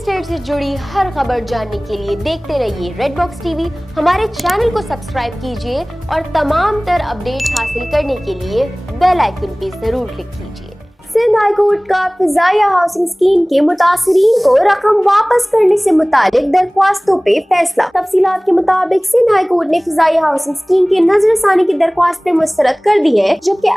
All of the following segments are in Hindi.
एस्टेट से जुड़ी हर खबर जानने के लिए देखते रहिए रेड बॉक्स टीवी हमारे चैनल को सब्सक्राइब कीजिए और तमाम तर अपडेट हासिल करने के लिए बेल आइकन पे ज़रूर क्लिक कीजिए। सिंध हाईकोर्ट का फिजाया हाउसिंग स्कीम के मुतासरी को रकम वापस करने से मुतालिक दरख्वास्तों पे फैसला। तफसीलात के मुताबिक सिंध हाई कोर्ट ने फिजाई हाउसिंग स्कीम के नजरसानी की दरख्वास्तें मुस्तरद कर दी है, जबकि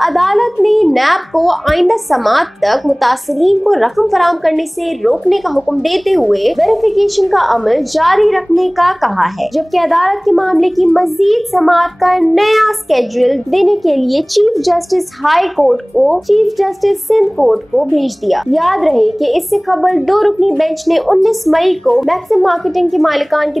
अदालत ने नैब को आइंदा समात तक मुतासरीन को रकम फराम करने से रोकने का हुक्म देते हुए वेरिफिकेशन का अमल जारी रखने का कहा है, जबकि अदालत के मामले की मजीद समात का नया स्केड्यूल देने के लिए चीफ जस्टिस हाई कोर्ट को चीफ जस्टिस सिंध कोर्ट को भेज दिया। याद रहे की इससे खबर दो रुकनी बेंच ने 19 मई को मैक्सिम मार्केटिंग के मालिकान की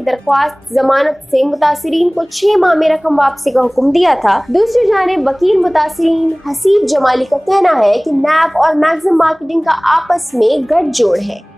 दरख्वास्त, जमानत से मुतासरीन को छह माह में रकम वापसी का हुक्म दिया था। दूसरी जानब, वकील मुतासरीन हसीब जमाली का कहना है की नैब और मैक्सिम मार्केटिंग का आपस में गठजोड़ है।